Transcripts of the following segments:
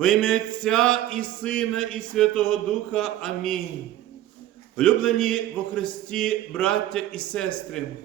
Во ім'я Отця і Сина, і Святого Духа. Амінь. Улюблені во Христі, браття і сестри,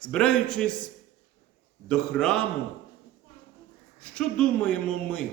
збираючись до храму, що думаємо ми?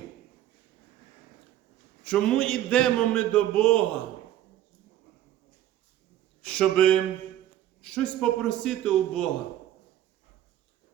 Чому йдемо ми до Бога? Щоб щось попросити у Бога,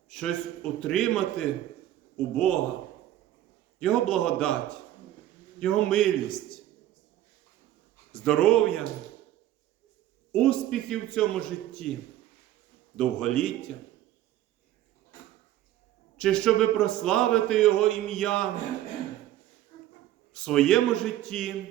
щось утримати у Бога, Його благодать, Його милість, здоров'я, успіхів в цьому житті, довголіття. Чи щоб прославити Його ім'я в своєму житті,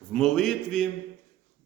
в молитві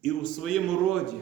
і у своєму роді.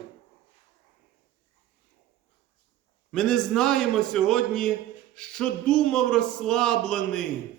Ми не знаємо сьогодні, що думав розслаблений,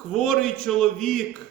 хворий чоловік,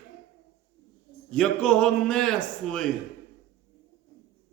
якого несли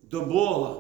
до Бога,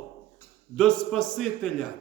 до Спасителя.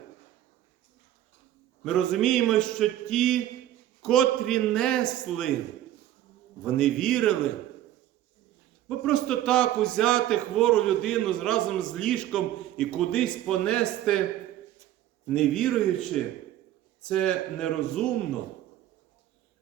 Ми розуміємо, що ті, котрі несли, вони вірили. Бо просто так узяти хвору людину разом з ліжком і кудись понести, не віруючи, це нерозумно.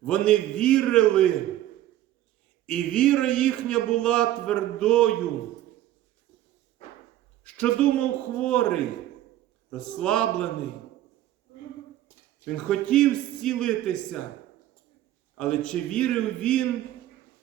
Вони вірили, і віра їхня була твердою. Що думав хворий, розслаблений. Він хотів зцілитися, але чи вірив він,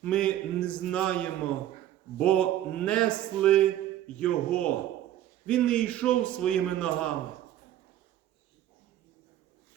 ми не знаємо, бо несли його. Він не йшов своїми ногами.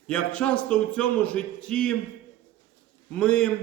Як часто у цьому житті ми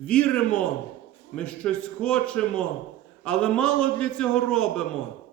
віримо, ми щось хочемо, але мало для цього робимо.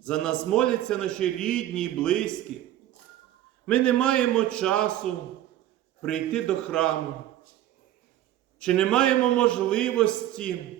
За нас моляться наші рідні і близькі. Ми не маємо часу прийти до храму. Чи не маємо можливості,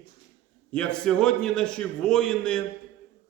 як сьогодні наші воїни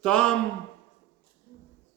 там,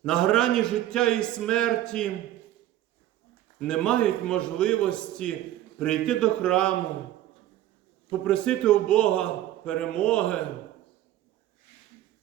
на грані життя і смерті, не мають можливості прийти до храму, попросити у Бога перемоги,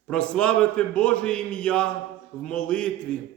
прославити Боже ім'я в молитві.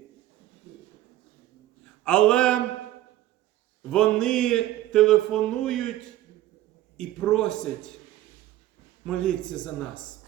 Але вони телефонують і просять, моліться за нас.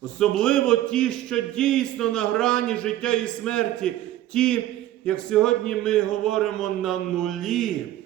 Особливо ті, що дійсно на грані життя і смерті, ті, як сьогодні ми говоримо на нулі,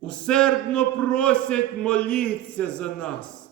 усердно просять моліться за нас.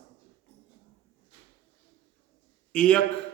І як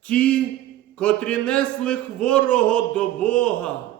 ті, котрі несли хворого до Бога,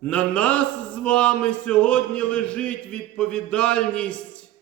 на нас з вами сьогодні лежить відповідальність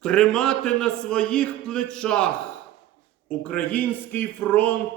тримати на своїх плечах український фронт,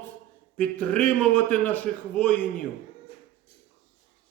підтримувати наших воїнів.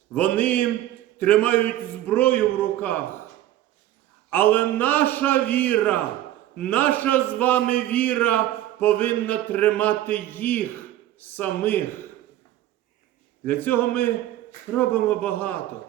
Вони тримають зброю в руках. Але наша віра, наша з вами віра повинна тримати їх самих. Для цього ми робимо багато.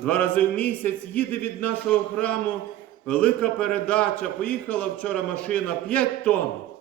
Два рази в місяць їде від нашого храму велика передача. Поїхала вчора машина 5 тонн.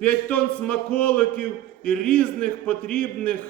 5 тонн смаколиків і різних потрібних,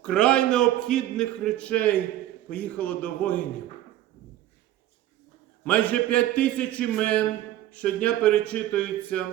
вкрай необхідних речей поїхало до воїнів. Майже 5 тисяч імен щодня перечитуються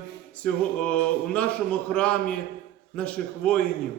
у нашому храмі наших воїнів.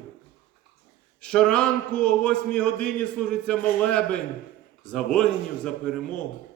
Щоранку о 8 годині служиться молебень за воїнів, за перемогу.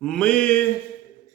Ми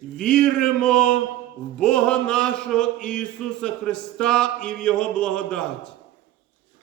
віримо в Бога нашого Ісуса Христа і в Його благодать.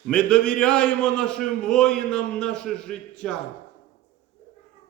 Ми довіряємо нашим воїнам наше життя.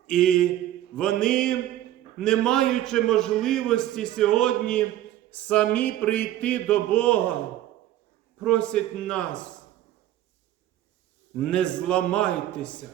І вони, не маючи можливості сьогодні самі прийти до Бога, просять нас, не зламайтеся,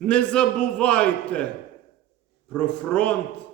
не забувайте про фронт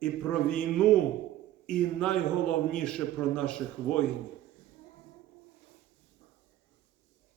і про війну, і найголовніше про наших воїнів.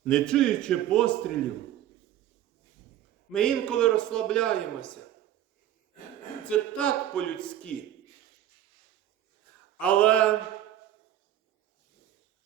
не чуючи пострілів, ми інколи розслабляємося. Це так по-людськи. Але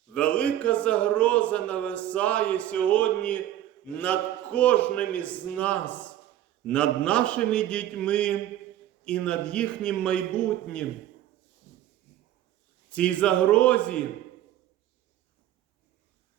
велика загроза нависає сьогодні над кожним із нас, над нашими дітьми і над їхнім майбутнім. Цій загрозі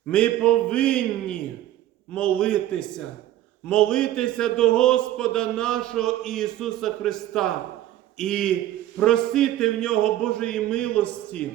ми повинні молитися, молитися до Господа нашого Ісуса Христа і просити в Нього Божої милості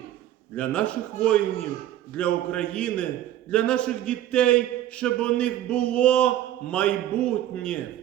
для наших воїнів, для України, для наших дітей, щоб у них було майбутнє.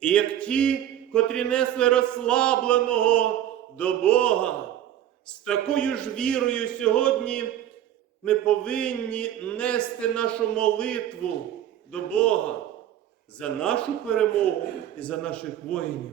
І як ті, котрі несли розслабленого до Бога, з такою ж вірою сьогодні ми повинні нести нашу молитву до Бога за нашу перемогу і за наших воїнів.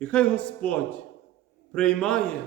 І хай Господь приймає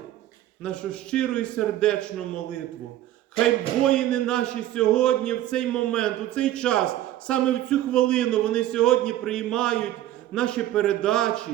нашу щиру і сердечну молитву. Хай воїни наші сьогодні, в цей момент, у цей час, саме в цю хвилину, вони сьогодні приймають наші передачі.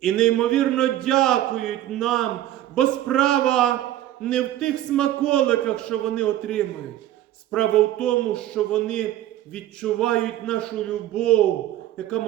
І неймовірно дякують нам, бо справа не в тих смаколиках, що вони отримують. Справа в тому, що вони відчувають нашу любов, яка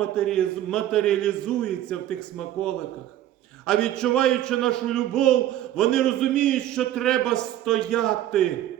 матеріалізується в тих смаколиках. А відчуваючи нашу любов, вони розуміють, що треба стояти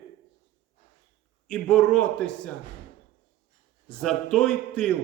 і боротися за той тил,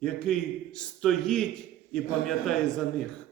який стоїть і пам'ятає за них.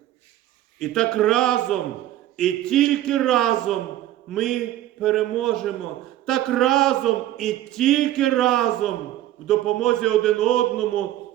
І так разом, і тільки разом ми переможемо. Так разом і тільки разом в допомозі один одному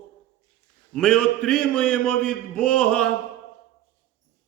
ми отримуємо від Бога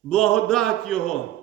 благодать Його.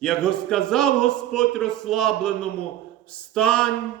Як сказав Господь розслабленому, встань,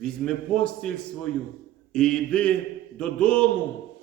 візьми постіль свою і йди додому.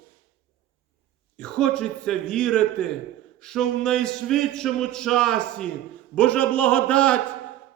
І хочеться вірити, що в найшвидшому часі Божа благодать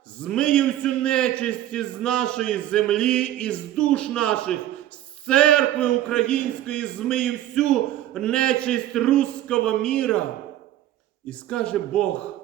змиє всю нечисть із нашої землі, із душ наших, з церкви української змиє всю нечисть руського міра. І скаже Бог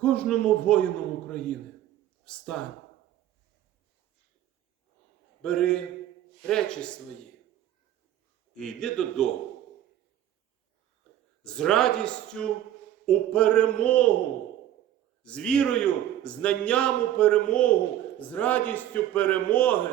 кожному воїну України: встань, бери речі свої і йди додому з радістю у перемогу, з вірою, знанням у перемогу, з радістю перемоги.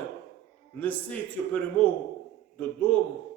Неси цю перемогу додому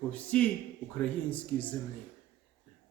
по всій українській землі.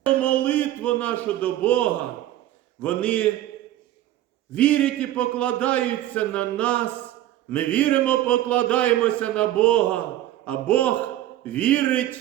Молитву нашу до Бога, вони вірять і покладаються на нас. Ми віримо, покладаємося на Бога, а Бог вірить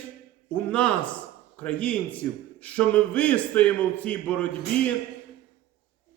у нас, українців, що ми вистоїмо в цій боротьбі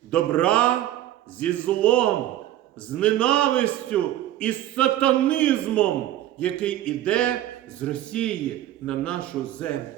добра зі злом, з ненавистю і з сатанизмом, який іде з Росії на нашу землю.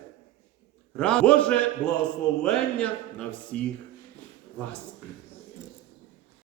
Боже благословення на всіх вас.